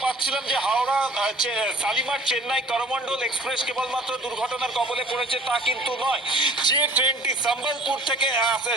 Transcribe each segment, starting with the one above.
পাচ্ছিলাম যে হাওড়া আহ, চে- শালিমার চেন্নাই করমন্ডল এক্সপ্রেস কেবলমাত্র দুর্ঘটনার কবলে পড়েছে তা কিন্তু নয়। যে ট্রেনটি সম্বলপুর থেকে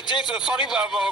যে সরি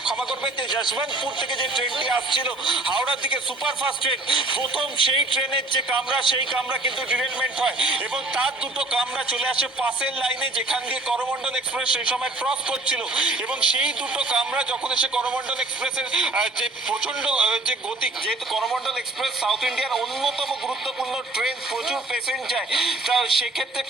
ক্ষমা করবেন যে যশবন্তপুর থেকে যে ট্রেনটি আসছিল হাওড়ার দিকে সুপারফাস্ট ট্রেন প্রথম সেই ট্রেনের যে কামরা সেই কামরা কিন্তু ডিরেলমেন্ট হয় এবং তার দুটো কামরা চলে আসে পাশের লাইনে যেখান দিয়ে করমন্ডল এক্সপ্রেস সেই সময় ক্রস করছিল এবং সেই দুটো কামরা যখন এসে করমন্ডল এক্সপ্রেসের যে প্রচণ্ড যে গতি, যেহেতু করমন্ডল এক্সপ্রেস সাউথ ইন্ডিয়ার অন্যতম গুরুত্বপূর্ণ ট্রেন প্রচুর পেশেন্ট যায় তা সেক্ষেত্রে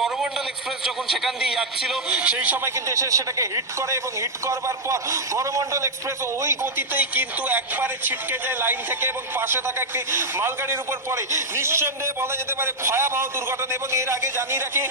করমন্ডল এক্সপ্রেস যখন সেখান দিয়ে যাচ্ছিল, সেই সময় কিন্তু এসে সেটাকে হিট করে এবং হিট করবার পর করমন্ডল এক্সপ্রেস ওই গতিতেই কিন্তু একবারে ছিটকে যায় লাইন থেকে এবং পাশে থাকা একটি মালগাড়ির উপর পড়ে। নিঃসন্দেহে বলা যেতে পারে ভয়াবহ দুর্ঘটনা এবং এর আগে জানিয়ে রাখি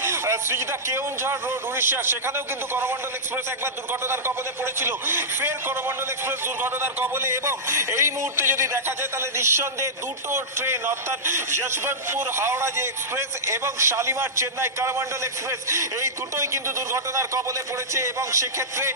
শ্রীজিতা কেউনঝড় রোড, উড়িষ্যা, সেখানেও কিন্তু করমন্ডল এক্সপ্রেস একবার দুর্ঘটনার কবলে পড়েছিল। ফের করমন্ডল এক্সপ্রেস দুর্ঘটনার কবলে এবং এই মুহূর্তে যদি দেখা যায়, তাহলে নিঃসন্দেহে দুটো ট্রেন, অর্থাৎ যশবন্তপুর হাওড়া যে এক্সপ্রেস এবং শালিমার চেন্নাই করমন্ডল এক্সপ্রেস, এই দুটোই কিন্তু দুর্ঘটনার কবলে পড়েছে এবং সেক্ষেত্রে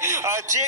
যে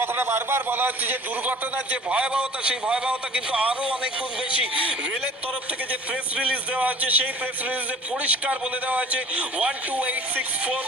কথাটা বারবার বলা হচ্ছে যে দুর্ঘটনার যে ভয়াবহতা, সেই ভয়াবহতা কিন্তু আরও অনেক গুণ বেশি। রেলের তরফ থেকে যে প্রেস রিলিজ দেওয়া হচ্ছে সেই প্রেস রিলিজে পরিষ্কার বলে দেওয়া হয়েছে one two eight six four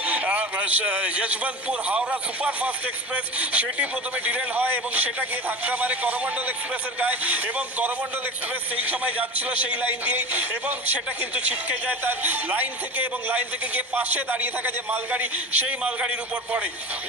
Yesvantpur Howrah superfast express, সেটি প্রথমে ডিরেল হয় এবং সেটা গিয়ে ধাক্কা মারে করমন্ডল এক্সপ্রেসের গায়ে। এবং করমন্ডল এক্সপ্রেস সেই সময় যাচ্ছিল সেই লাইন দিয়েই, এবং সেটা কিন্তু ছিটকে যায় তার লাইন থেকে এবং লাইন থেকে গিয়ে পাশে দাঁড়িয়ে থাকা যে মালগাড়ি, সেই মালগাড়ির উপর পড়ে।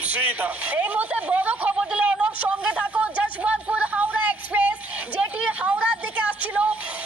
শ্রীতা। এই মুহূর্তে বড় খবর দিলে অনব, সঙ্গে থাকো, যশবন্তপুর হাওড়া এক্সপ্রেস যেটি হাওড়ার দিকে আসছিল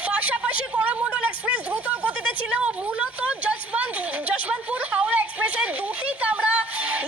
পাশাপাশি করমন্ডল এক্সপ্রেস দ্রুত গতিতে ছিল মূলত যশবন্ত যশবন্তপুর হাওড়া এক্সপ্রেসের দুটি কামরা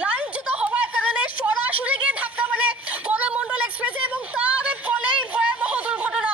লাইনচ্যুত হওয়ার কারণে সরাসরি গিয়ে ধাক্কা মানে করমন্ডল এক্সপ্রেসে এবং তার ফলেই ভয়াবহ দুর্ঘটনা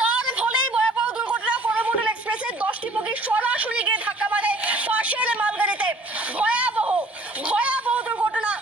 তার ফলেই ভয়াবহ দুর্ঘটনা করমন্ডল এক্সপ্রেসের দশটি বগি সরাসরি গিয়ে ধাক্কা মারে পাশের মালগাড়িতে ভয়াবহ ভয়াবহ দুর্ঘটনা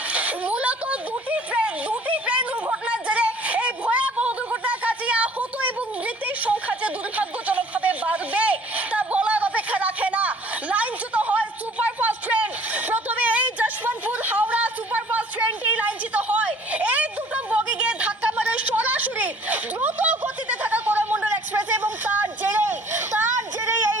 মূলত দুটি ট্রেন দুটি ট্রেন দুর্ঘটনার জেরে এই ভয়াবহ দুর্ঘটনার কাছে আহত এবং মৃতের সংখ্যা যে দুর্ভাগ্যজনকভাবে বাড়বে তা বলার অপেক্ষা রাখে না লাইনচ্যুত হয় সুপারফাস্ট ট্রেন প্রথমে এই যশবন্তপুর হাওড়া সুপারফাস্ট ট্রেনটি লাইনচ্যুত হয় এই দুটো বগি গিয়ে ধাক্কা মারে সরাসরি দ্রুত গতিতে থাকা করমন্ডল এক্সপ্রেস এবং তার জেরে তার জেরে এই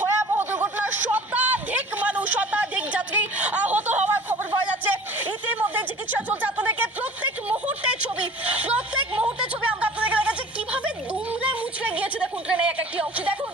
ভয়াবহ দুর্ঘটনার শতাধিক মানুষ শতাধিক যাত্রী আহত হওয়ার খবর পাওয়া যাচ্ছে ইতিমধ্যে চিকিৎসা চলছে আপনাদেরকে প্রত্যেক মুহূর্তের ছবি প্রত্যেক মুহূর্তের ছবি আমরা আপনাদেরকে দেখাচ্ছি কীভাবে দুমড়ে মুচড়ে গিয়েছে দেখুন ট্রেনের এক একটি অংশ দেখুন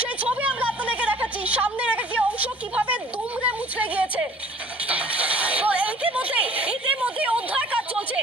সেই ছবি আমরা সামনের এক একটি অংশ কীভাবে দুমড়ে মুচড়ে গিয়েছে? তো ইতিমধ্যে ইতিমধ্যে উদ্ধার কাজ চলছে।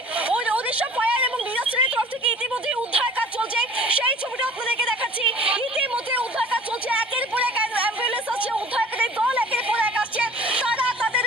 উড়িষ্যা ফায়ার এবং ডিজাস্টারের তরফ থেকে ইতিমধ্যে উদ্ধার কাজ চলছে। সেই ছবিটা আপনাদেরকে দেখাচ্ছি। ইতিমধ্যে উদ্ধার কাজ চলছে। একের পর এক অ্যাম্বুলেন্স আসছে উদ্ধারকারী দল একের পর এক আসছে। তারা তাদের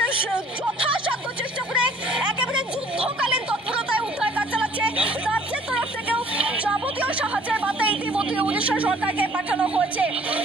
যথাসাধ্য চেষ্টা করে একেবারে যুদ্ধকালীন তৎপরতায় উদ্ধার কাজ চালাচ্ছে। রাজ্যের তরফ থেকেও যাবতীয় সাহায্যের বার্তা ইতিমধ্যে উড়িষ্যা সরকারকে পাঠানো হয়েছে।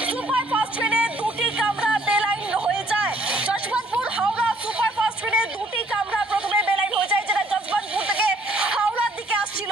সুপার ফাস্ট ট্রেনে দুটি কামরা বেলাইন হয়ে যায় যশবন্তপুর হাওড়া সুপার ফাস্ট ট্রেনে দুটি কামরা প্রথমে বেলাইন হয়ে যায় যেটা যশবন্তপুর থেকে হাওড়ার দিকে আসছিল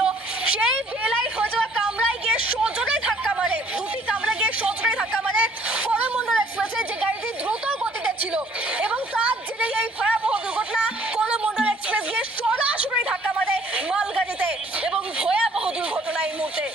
সেই বেলাইন হয়ে যাওয়া কামরায় গিয়ে সজোরে ধাক্কা মারে দুটি কামরা গিয়ে সজোরে ধাক্কা মারে করমন্ডল এক্সপ্রেসে যে গাড়িটি দ্রুত গতিতে ছিল এবং তার জেরে এই ভয়াবহ দুর্ঘটনা করমন্ডল এক্সপ্রেস গিয়ে সরাসরি ধাক্কা মারে মালগাড়িতে এবং ভয়াবহ দুর্ঘটনা এই মুহূর্তে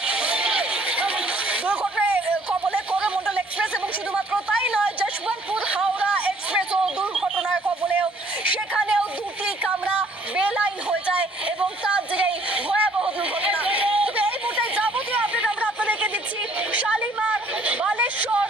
দুর্ঘটনায় আহ, কবলে করমন্ডল এক্সপ্রেস এবং শুধুমাত্র তাই নয় যশবন্তপুর হাওড়া এক্সপ্রেসও দুর্ঘটনার কবলেও সেখানেও দুটি কামরা বেলাইন হয়ে যায় এবং তার জেরেই ভয়াবহ দুর্ঘটনা তবে এই মুহূর্তে যাবতীয় আপডেট আমরা আপনাদেরকে দিচ্ছি শালিমার বালেশ্বর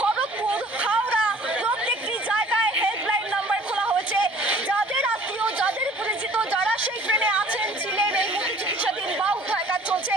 খড়গপুর হাওড়া প্রত্যেকটি জায়গায় হেল্পলাইন নাম্বার খোলা হয়েছে যাদের আত্মীয় যাদের পরিচিত যারা সেই ট্রেনে আছেন ছিলেন এই মুহূর্তে চিকিৎসাধীন বা উদ্ধার কাজ চলছে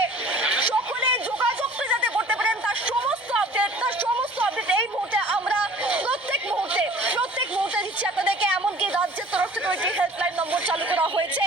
সকলে যোগাযোগটা যাতে করতে পারেন তার সমস্ত আপডেট তার সমস্ত আপডেট এই মুহূর্তে আমরা প্রত্যেক মুহূর্তে প্রত্যেক মুহূর্তে দিচ্ছি আপনাদেরকে এমনকি রাজ্যের তরফ থেকে একটি হেল্পলাইন নম্বর চালু করা হয়েছে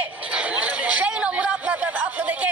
সেই নম্বরে আপনাদের আপনাদেরকে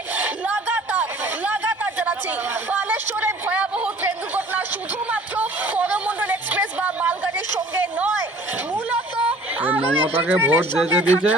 লাগাতার লাগাতার জানাচ্ছি বালেশ্বরে ভয়াবহ ট্রেন দুর্ঘটনা শুধুমাত্র করমন্ডল এক্সপ্রেস বা মালগাড়ির সঙ্গে নয় মূলত এই আরও একটি মমতাকে ভোট যে যে দিয়েছে,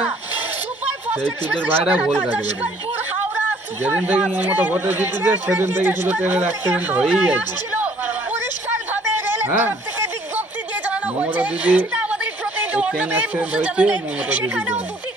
সেই চুদির ভাইরা ভুল থাকা কাজ করেছে। যশবন্তপুর হাওড়া যেদিন থেকে মমতা ভোটে জিতেছে সেদিন থেকে শুধু ট্রেনের অ্যাক্সিডেন্ট হয়েই আছে হ্যাঁ। মমতা দিদি ট্রেন অ্যাক্সিডেন্ট হয়েছে, মমতা দিদি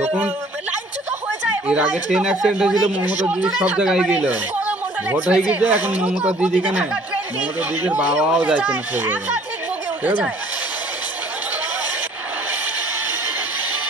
যখন এর আগে ট্রেন অ্যাক্সিডেন্ট হয়েছিল মমতা দিদি সব জায়গায় গেল ভোট হয়ে গেছে, এখন মমতা দিদি কেন? মমতা দিদির বাবাও যাচ্ছে না সেভাবে। জায়গায় ঠিক আছে? যায়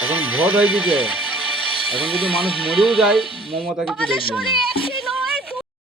এখন ভোট হয়ে গেছে এখন যদি মানুষ মরেও যায় মমতা কিছু দেখবে? না